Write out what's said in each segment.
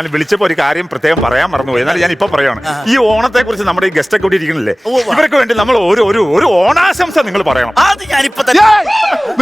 ഞാൻ വിളിച്ചപ്പോ ഒരു കാര്യം പ്രത്യേകം പറയാൻ മറന്നുപോയി. എന്നാൽ ഞാൻ ഇപ്പൊ പറയാണ് ഈ ഓണത്തെ കുറിച്ച് നമ്മുടെ ഈ ഗസ്റ്റ് ഒക്കെ ഇവിടെ ഇരിക്കണില്ലേ ഇവർക്ക് വേണ്ടി നമ്മൾ ഒരു ഒരു ഒരു ഓണാശംസ നിങ്ങൾ പറയണം. അത് ഞാനിപ്പോ തന്നെ!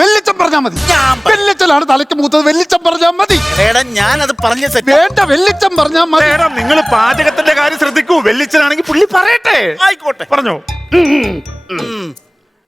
വെല്ലിച്ചം പറഞ്ഞാ മതി. ഞാൻ വെല്ലിച്ചലാണ് തലയ്ക്ക് മൂത്തത്. വെല്ലിച്ചം പറഞ്ഞാ മതി. എടാ അത് പറഞ്ഞ സെറ്റ് വേണ്ട വെല്ലിച്ചം പറഞ്ഞാ മതി. നേരം നിങ്ങൾ പാചകത്തിന്റെ കാര്യം ശ്രദ്ധിക്കൂ. വെല്ലിച്ചനാണെങ്കിൽ പുള്ളി പറയട്ടെ. ആയിക്കോട്ടെ. പറഞ്ഞു.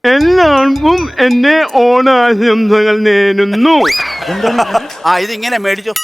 എല്ലാവർക്കും എന്റെ ഓണാശംസകൾ നേരുന്നു. ആ ഇത് ഇങ്ങനെ മേടിച്ചോ.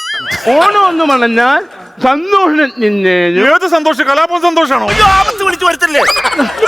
ഓണം ഒന്നും പറഞ്ഞാൽ സന്തോഷത്തിന്റെയും ഏത് സന്തോഷം? കലാപം സന്തോഷാണോ? അയ്യോ, ആപത്ത് വിളിച്ചു വരുത്തല്ലേ?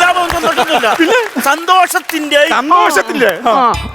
ലാഭവും സന്തോഷമൊന്നുമില്ല. സന്തോഷത്തിന്റെ സന്തോഷത്തിന്റെ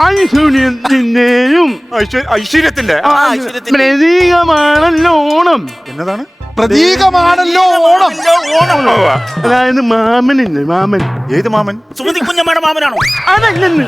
ഐശ്വര്യത്തിന്റെയും ഐശ്വര്യ- ഐശ്വര്യത്തിന്റെ ആ, ഐശ്വര്യത്തിന്റെ പ്രതീകമാണല്ലോ ഓണം. എന്നതാണ്? പ്രതീകമാണല്ലോ ഓണം. ഓണം. അതായത് മാമനില്ലേ മാമൻ. ഏത് മാമൻ? സുമതി കുഞ്ഞമ്മയുടെ മാമനാണോ? അതല്ലെന്ന്.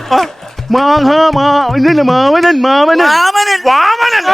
മാഹാ മാ ഇല്ലല്ല മാമനൻ മാമനൻ മാമനൻ വാമനൻ.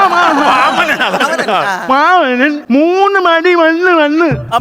വാമനൻ. അതാണ്. മാമനൻ മൂന്ന് മടി മണ്ണ് വന്ന്. ആ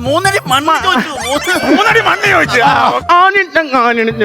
മണ്ണ് ചോദിച്ചു. മൂന്ന് മൂന്നടി മണ്ണ് ചോദിച്ചു.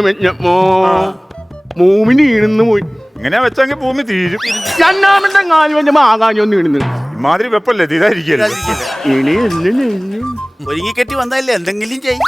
വെച്ചപ്പോ പോയി. ഇങ്ങനെ വെച്ചെങ്കിൽ ഭൂമി തീരും. രണ്ടാമത്തെ കാൽ വെച്ചപ്പോ ആകാശം ഇമാതിരി വെപ്പല്ലേ ഇത് ഇതായിരിക്കല്ലേ? ഇനി എന്ത് ഒരുങ്ങി കെട്ടി വന്നതല്ലേ എന്തെങ്കിലും ചെയ്യും.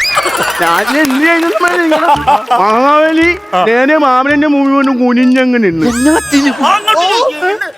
മഹാബലി നേരെ മാമനന്റെ മുഴുവനും കുനിഞ്ഞങ്ങ് നിന്ന്. നിന്ന്.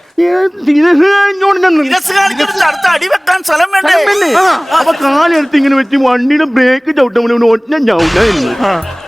അടുത്ത അടി വെക്കാൻ സ്ഥലം വേണ്ടേ? പിന്നെ, അപ്പൊ കാലെടുത്ത് ഇങ്ങനെ വെച്ച് വണ്ടിയുടെ ബ്രേക്ക് ചവിട്ടുമ്പോൾ ഒറ്റ ചവിട്ടായിരുന്നു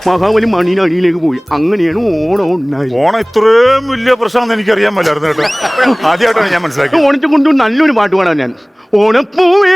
മഹാബലി മണിയുടെ അടിയിലേക്ക് പോയി. അങ്ങനെയാണ് ഓണം ഉണ്ടായത്. ഓണം ഇത്രയും വലിയ പ്രശ്നം എനിക്കറിയാൻ പറ്റായിരുന്നു കേട്ടോ. ആദ്യമായിട്ടാണ് ഞാൻ മനസ്സിലാക്കി ഓണത്തെ കൊണ്ട് നല്ലൊരു പാട്ട് പാടാൻ ഞാൻ. ഓണപ്പൂവേ.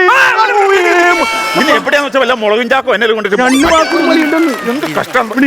പിന്നെ എവിടെയാന്ന് വെച്ചാൽ വല്ല മുളകും ചാക്കോ എന്നെ കൊണ്ടിട്ട് രണ്ട് വാക്കും കൂടി ഉണ്ടെന്ന്. എന്ത് കഷ്ടം. ഇവിടെ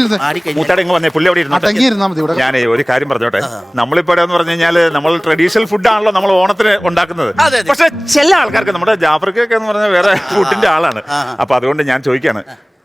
ഇരുന്ന് മൂത്താടെ ഇങ്ങ് വന്നേ പുള്ളി അവിടെ ഇരുന്നു അടങ്ങി ഇരുന്നാ മതി ഇവിടെ. ഞാനേ ഒരു കാര്യം പറഞ്ഞോട്ടെ. നമ്മളിപ്പോ എന്ന് പറഞ്ഞു കഴിഞ്ഞാൽ നമ്മൾ ട്രഡീഷണൽ ഫുഡാണല്ലോ നമ്മൾ ഓണത്തിന് ഉണ്ടാക്കുന്നത്. അതെ, അതെ. പക്ഷെ ചില ആൾക്കാർക്ക് നമ്മുടെ ജാഫർക്കൊക്കെ എന്ന് പറഞ്ഞാൽ വേറെ ഫുഡിന്റെ ആളാണ്. അപ്പൊ അതുകൊണ്ട് ഞാൻ ചോദിക്കാണ്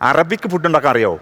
അറബിക്ക് ഫുഡ് ഉണ്ടാക്കാൻ അറിയാവോ?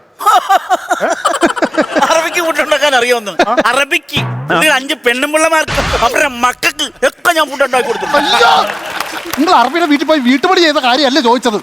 അറബിക്ക് ഫുഡ് ഉണ്ടാക്കാൻ അറിയാവുന്നു. അറബിക്ക്. ഇതിൽ അഞ്ച് പെണ്ണുമ്പിള്ളമാർക്ക് അവരുടെ മക്കൾക്ക് ഒക്കെ ഞാൻ ഫുഡ് ഉണ്ടാക്കി കൊടുത്തു അയ്യോ നിങ്ങൾ അറബിയുടെ വീട്ടിൽ പോയി വീട്ടുപടി ചെയ്ത കാര്യമല്ല ചോദിച്ചത്?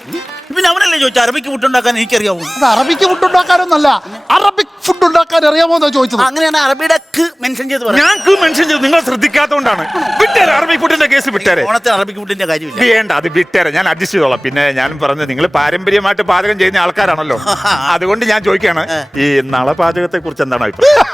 പിന്നെ അവനല്ലേ ചോദിച്ചു അറബിക്ക് ഫുഡ് ഉണ്ടാക്കാൻ എനിക്കറിയാവൂ? അത് അറബിക്ക് ഫുഡ് ഉണ്ടാക്കാനൊന്നല്ല. അറബിക് ഫുഡ് ഉണ്ടാക്കാൻ അറിയാമോ എന്നാ ചോദിച്ചത്? അങ്ങനെയാണ് അറബിയുടെ ക്ക് മെൻഷൻ ചെയ്ത് പറഞ്ഞു ഞാൻ മെൻഷൻ ചെയ്തു നിങ്ങൾ ശ്രദ്ധിക്കാത്തതുകൊണ്ടാണ്. വിട്ടേരെ അറബി ഫുഡിന്റെ കേസ് വിട്ടേരെ. ഓണത്തെ അറബിക്ക് ഫുഡിന്റെ കാര്യമില്ല. വേണ്ട അത് വിട്ടേരെ. ഞാൻ അഡ്ജസ്റ്റ് ചെയ്തോളാം. പിന്നെ ഞാൻ പറഞ്ഞു നിങ്ങൾ പാരമ്പര്യമായിട്ട് പാചകം ചെയ്യുന്ന ആൾക്കാരാണല്ലോ. അതുകൊണ്ട് ഞാൻ ചോദിക്കാണ് ഈ നളപാചകത്തെ കുറിച്ച് എന്താണ് അഭിപ്രായം?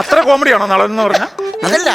അത്ര കോമഡിയാണോ നളൻ എന്ന് പറഞ്ഞ? അതല്ല.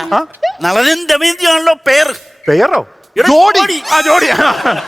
നളനും ദമയന്തിയാണല്ലോ പേര്. പേരോ? ജോഡി. ജോഡി. ആ ജോഡിയാ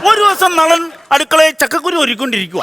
ഒരു ദിവസം നളൻ അടുക്കളയിൽ ചക്കക്കുരു ഒരുക്കൊണ്ടിരിക്കുക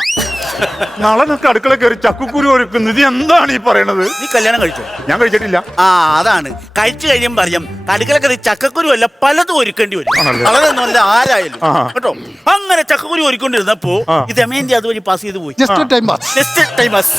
നളനൊക്കെ അടുക്കള കയറി ചക്കുക്കുരു ഒരുക്കുന്നു ഇത് എന്താണ് ഈ പറയണത്? നീ കല്യാണം കഴിച്ചോ? ഞാൻ കഴിച്ചിട്ടില്ല. ആ അതാണ്. കഴിച്ചു കഴിയുമ്പോൾ പറയും അടുക്കള കയറി ചക്കക്കുരു അല്ല പലതും ഒരുക്കേണ്ടി വരും. വളരെ നല്ല ആരായാലും. കേട്ടോ? അങ്ങനെ ചക്കക്കുരു ഒരുക്കൊണ്ടിരുന്നപ്പോ ഇത് ഈ ദമയന്തി അതുവഴി പാസ് ചെയ്ത് പോയി. ജസ്റ്റ് ടൈം പാസ്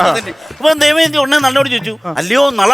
അപ്പൊ ദമയന്തി ഉടനെ നല്ലോട് ചോദിച്ചു. അല്ലയോ നള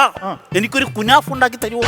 എനിക്കൊരു കുനാഫ് ഉണ്ടാക്കി തരുമോ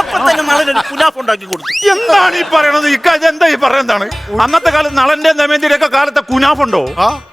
അപ്പൊ തന്നെ നളൻ കുനാഫ് ഉണ്ടാക്കി കൊടുത്തു. എന്താണ് ഈ പറയണത്? ഇക്കാര്യം എന്താ ഈ പറയുന്നതാണ് അന്നത്തെ കാലത്ത് നളന്റെ ദമയന്തിയുടെ ഒക്കെ കാലത്തെ നളന്റെ ദമയന്തിയുടെ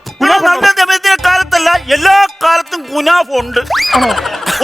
കാലത്തല്ല എല്ലാ കാലത്തും കുനാഫ് ഉണ്ട്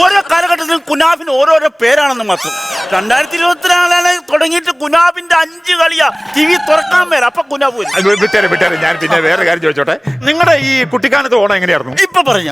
ഓരോ കാലഘട്ടത്തിലും കുനാഫിന് ഓരോരോ പേരാണെന്ന് മാത്രം. രണ്ടായിരത്തി ഇരുപത്തിനാലാണ് തുടങ്ങിയിട്ട് കുനാഫിന്റെ അഞ്ച് കളിയാ. ടി വി തുറക്കാൻ പേര് അപ്പൊ കുനാഫ് വിട്ടേരെ വിട്ടേരെ. ഞാൻ പിന്നെ വേറെ കാര്യം ചോദിച്ചോട്ടെ. നിങ്ങളുടെ ഈ കുട്ടിക്കാലത്ത് ഓണം എങ്ങനെയായിരുന്നു? ഇപ്പൊ പറഞ്ഞ.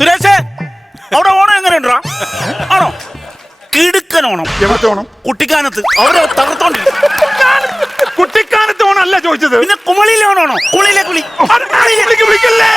സുരേഷേ അവിടെ ഓണം എങ്ങനെയുണ്ടാ ആണോ? കിടുക്കൻ ഓണം. എവിടുത്തെ ഓണം? കുട്ടിക്കാനത്ത്. അവരെ തകർത്തോണ്ടിരിക്കും കുട്ടിക്കാലത്ത് ചോദിച്ചത് പിന്നെ കുമളിയിലെ ഓണമാണോ? കുളിയിലെ കുളി. വിളിക്കല്ലേ?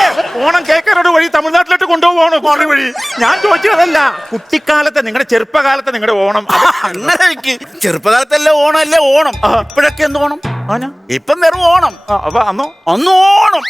ഓണം കേക്കരോട് വഴി തമിഴ്നാട്ടിലോട്ട് കൊണ്ടുപോകണോ കോറി വഴി. ഞാൻ ചോദിച്ചതല്ല കുട്ടിക്കാലത്തെ നിങ്ങളുടെ ചെറുപ്പകാലത്തെ നിങ്ങളുടെ ഓണം. അങ്ങനെ വെക്ക്. ചെറുപ്പകാലത്തല്ലേ ഓണം. അല്ലേ ഓണം ഇപ്പോഴൊക്കെ എന്ത് ഓണം? ആന? ഇപ്പം വെറും ഓണം. അപ്പൊ അന്നോ? അന്ന് ഓണം.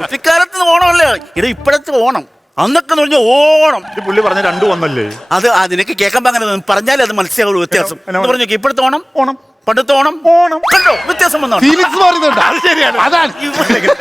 കുട്ടിക്കാലത്ത് ഓണമല്ലേ? ഇത് ഇപ്പോഴത്തെ ഓണം. അന്നൊക്കെ എന്ന് പറഞ്ഞാൽ ഓണം. പുള്ളി പറഞ്ഞ രണ്ടു ഒന്നല്ലേ അത് അതിനൊക്കെ കേൾക്കുമ്പോ അങ്ങനെ പറഞ്ഞാലേ അത് മനസ്സിലാവുള്ളൂ വ്യത്യാസം. പറഞ്ഞു ഇപ്പോഴത്തെ ഓണം? ഓണം. പണ്ടത്തെ ഓണം? ഓണം. കണ്ടോ? വ്യത്യാസം വന്നോ ഫീലിങ്സ് മാറിയതുണ്ട് അത് ശരിയാണ്. അതാണ്.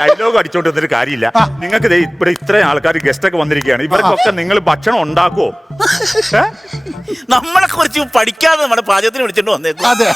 ഡയലോഗ് അടിച്ചോണ്ട് വന്നിട്ട് കാര്യമില്ല. നിങ്ങൾക്ക് ദേ ഇവിടെ ഇത്രയും ആൾക്കാർ ഗസ്റ്റ് ഒക്കെ വന്നിരിക്കുകയാണ്. ഇവർക്കൊക്കെ നിങ്ങൾ ഭക്ഷണം ഉണ്ടാക്കുവോ? നമ്മളെ കുറിച്ച് പഠിക്കാതെ നമ്മുടെ പാചകത്തിന് വിളിച്ചിട്ട് വന്നേക്കും. അതെ.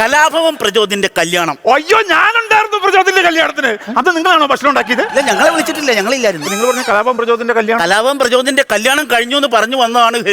കലാഭവൻ പ്രചോദിന്റെ കല്യാണം. അയ്യോ ഞാനുണ്ടായിരുന്നു പ്രചോദിന്റെ കല്യാണത്തിന്. അത് നിങ്ങളാണോ ഭക്ഷണം ഉണ്ടാക്കിയത്? ഇല്ല ഞങ്ങളെ വിളിച്ചിട്ടില്ല ഞങ്ങളില്ലായിരുന്നു. നിങ്ങൾ പറഞ്ഞ കലാപം പ്രചോദിന്റെ കല്യാണം? കലാഭവൻ പ്രചോദിന്റെ കല്യാണം കഴിഞ്ഞു എന്ന് പറഞ്ഞു വന്നതാണ് ഇത്.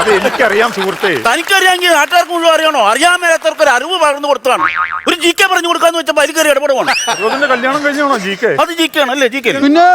അത് എനിക്കറിയാം സുഹൃത്തെ. തനിക്കറിയാമെങ്കിൽ നാട്ടുകാർക്ക് മുഴുവൻ അറിയണോ? അറിയാൻ മേലാത്തവർക്ക് ഒരു അറിവ് പകർന്നു കൊടുത്താണ് ഒരു ജി കെ പറഞ്ഞു കൊടുക്കാന്ന് വെച്ചപ്പോൾ അതിൽ കയറി ഇടപെടുവാണ്. പ്രചോദന്റെ കല്യാണം കഴിഞ്ഞാണോ ജി കെ? അത് ജി കെ ആണ് അല്ലേ ജി കെ? പിന്നെ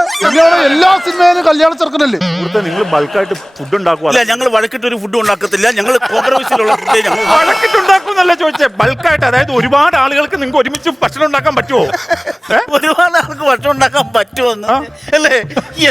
എല്ലാ സിനിമയിലും കല്യാണ ചെറുക്കനല്ലേ? സുഹൃത്തെ നിങ്ങൾ ബൾക്കായിട്ട് ഫുഡ് ഉണ്ടാക്കുക ഇല്ല ഞങ്ങൾ വഴക്കിട്ട് ഒരു ഫുഡ് ഉണ്ടാക്കത്തില്ല. ഞങ്ങൾ കോംപ്രമൈസിലുള്ള ഫുഡ് ഞങ്ങൾ വഴക്കിട്ടുണ്ടാക്കുന്നല്ല ചോദിച്ചേ? ബൾക്കായിട്ട് അതായത് ഒരുപാട് ആളുകൾക്ക് നിങ്ങൾക്ക് ഒരുമിച്ച് ഭക്ഷണം ഉണ്ടാക്കാൻ പറ്റുമോ? ഒരുപാട് ആൾക്ക് ഭക്ഷണം ഉണ്ടാക്കാൻ പറ്റുമോ അല്ലേ?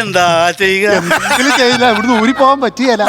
എന്താ ചെയ്യുക? എന്തെങ്കിലും ചെയ്യില്ല. ഇവിടുന്ന് ഊരി പോകാൻ പറ്റിയല്ല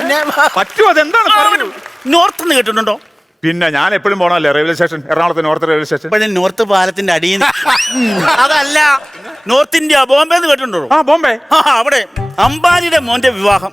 പിന്നെ പറ്റുമോ അതെന്താണ് പറഞ്ഞു നോർത്ത് കേട്ടിട്ടുണ്ടോ? പിന്നെ ഞാൻ എപ്പോഴും പോണല്ലേ റെയിൽവേ സ്റ്റേഷൻ? എറണാകുളത്ത് നോർത്ത് റെയിൽവേ സ്റ്റേഷൻ. ഇപ്പോഴും നോർത്ത് പാലത്തിന്റെ അടിയിൽ അതല്ല നോർത്ത് ഇന്ത്യ ബോംബെ എന്ന് കേട്ടിട്ടുണ്ടോ? ആ ബോംബെ. ആ അവിടെ അംബാനിയുടെ മോന്റെ വിവാഹം.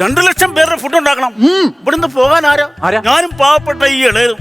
രണ്ടു ലക്ഷം പേരുടെ ഫുഡ് ഉണ്ടാക്കണം. ഇവിടുന്ന് പോകാൻ ആരാ? ആരാ? ഞാനും പാവപ്പെട്ട ഈ ഇളയതും.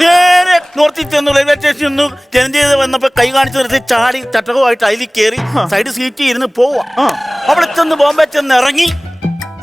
നേരെ നോർത്തിൽ ചെന്നു റെയിൽവേ സ്റ്റേഷനിൽ നിന്ന് ജനം ചെയ്ത് വന്നപ്പോ കൈ കാണിച്ചു നിർത്തി ചാടി ചട്ടകമായിട്ട് അതിൽ കയറി സൈഡ് സീറ്റ് ഇരുന്ന് പോവാ ആ. അവിടെ ചെന്ന് ബോംബെ ചെന്ന് ഇറങ്ങി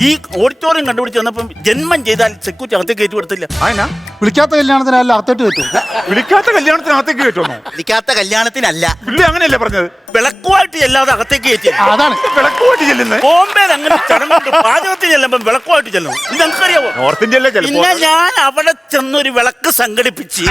ഈ ഓഡിറ്റോറിയം കണ്ടുപിടിച്ച് വന്നപ്പം ജന്മം ചെയ്താൽ സെക്യൂരിറ്റി അകത്തേക്ക് കയറ്റി കൊടുത്തില്ല ആയിനാ വിളിക്കാത്ത കല്യാണത്തിനല്ല അല്ല അകത്തോട്ട് കിട്ടും വിളിക്കാത്ത കല്യാണത്തിനകത്തേക്ക് കയറ്റുമോ? വിളിക്കാത്ത കല്യാണത്തിനല്ല. പുള്ളി അങ്ങനെയല്ലേ പറഞ്ഞത്. വിളക്കുമായിട്ട് ചെല്ലാതെ അകത്തേക്ക് കയറ്റി. അതാണ്. വിളക്ക് പോയിട്ട് ചെല്ലുന്നത്? ബോംബെയിൽ അങ്ങനെ ചടങ്ങുണ്ട് പാചകത്തിൽ ചെല്ലുമ്പോൾ വിളക്കുമായിട്ട് ചെല്ലും ഇത് നിങ്ങൾക്കറിയാമോ നോർത്ത് ഇന്ത്യയിലെ ചിലപ്പോ പിന്നെ ഞാൻ അവിടെ ചെന്നൊരു വിളക്ക് സംഘടിപ്പിച്ച്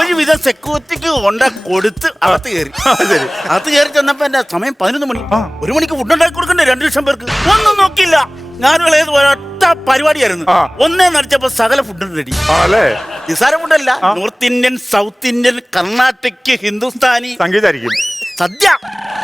ഒരുവിധ സെക്യൂരിറ്റിക്ക് കൊണ്ട കൊടുത്ത് അകത്ത് കയറി. ശരി. അകത്ത് കയറി ചെന്നപ്പോ എന്റെ സമയം പതിനൊന്ന് മണി. ഒരു മണിക്ക് ഫുഡ് ഉണ്ടാക്കി കൊടുക്കണ്ടേ? രണ്ടു ലക്ഷം പേർക്ക്. ഒന്നും നോക്കിയില്ല. ഞാനും ഇളയത് ഒറ്റ പരിപാടിയായിരുന്നു. ആ. ഒന്നേ നടിച്ചപ്പോ സകല ഫുഡും റെഡി ആണല്ലേ? നിസാര ഫുഡല്ല. North Indian south Indian Karnataka Hindustani. സംഗീതായിരിക്കും. സദ്യ.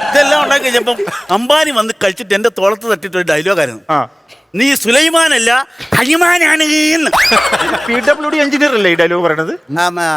ഇതെല്ലാം ഉണ്ടാക്കി കഴിഞ്ഞപ്പം അംബാനി വന്ന് കഴിച്ചിട്ട് എന്റെ തോളത്ത് തട്ടിട്ട് ഒരു ഡയലോഗായിരുന്നു ആ. നീ സുലൈമാനല്ല ഹനുമാനാണ് എന്ന്. പി ഡബ്ല്യു ഡി എഞ്ചിനീയർ അല്ലേ ഈ ഡയലോഗ് പറയണത്? ആം, ആ,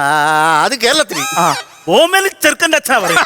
അത് കേരളത്തിൽ ആ. ഓമൽ ചെറുക്കന്റെ അച്ഛാ പറയും.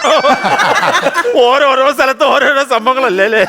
ഓരോരോ സ്ഥലത്ത് ഓരോരോ സംഭവങ്ങളല്ലേ അല്ലേ?